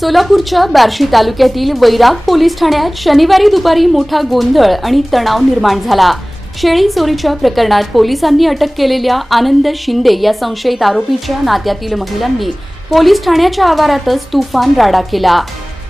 सोलापूरच्या बार्शी तालुक्यातील वैराग पोलीस ठाण्यात शनिवारी दुपारी मोठा गोंधळ आणि तणाव निर्माण झाला. शेळी चोरीच्या प्रकरणात पोलिसांनी अटक केलेल्या आनंद शिंदे या संशयित आरोपीच्या नात्यातील महिलांनी पोलीस ठाण्याच्या आवारातच तुफान राडा केला.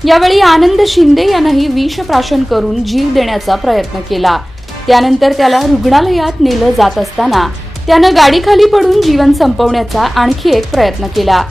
यावेळी आनंद शिंदे यांनाही विष प्राशन करून जीव देण्याचा प्रयत्न केला. त्यानंतर त्याला रुग्णालयात नेलं जात असताना त्यानं गाडीखाली पडून जीवन संपवण्याचा आणखी एक प्रयत्न केला.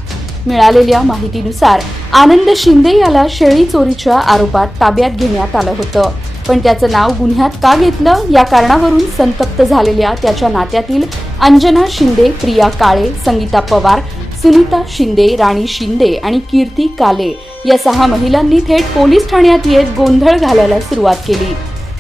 मिळालेल्या माहितीनुसार आनंद शिंदे याला शेळी चोरीच्या आरोपात ताब्यात घेण्यात आलं होतं. पण त्याचं नाव गुन्ह्यात का घेतलं या कारणावरून संतप्त झालेल्या त्याच्या नात्यातील अंजना शिंदे प्रिया काळे संगीता पवार सुनीता शिंदे राणी शिंदे आणि कीर्ती काले या सहा महिलांनी थेट पोलीस ठाण्यात येत गोंधळ घालायला सुरुवात केली.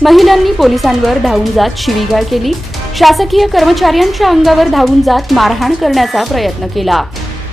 महिलांनी पोलिसांवर धावून जात शिवीगाळ केली. शासकीय कर्मचाऱ्यांच्या अंगावर धावून जात मारहाण करण्याचा प्रयत्न केला.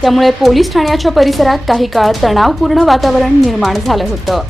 त्यामुळे पोलीस ठाण्याच्या परिसरात काही काळ तणावपूर्ण वातावरण निर्माण झालं होतं.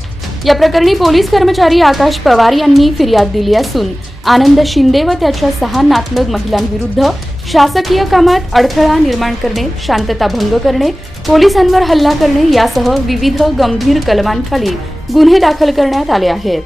या प्रकरणी पोलीस कर्मचारी आकाश पवार यांनी फिर्याद दिली असून आनंद शिंदे व त्याच्या सहा नातलग महिलांविरुद्ध शासकीय कामात अडथळा निर्माण करणे शांतता भंग करणे पोलिसांवर हल्ला करणे यासह विविध गंभीर कलमांखाली गुन्हे दाखल करण्यात आले आहेत.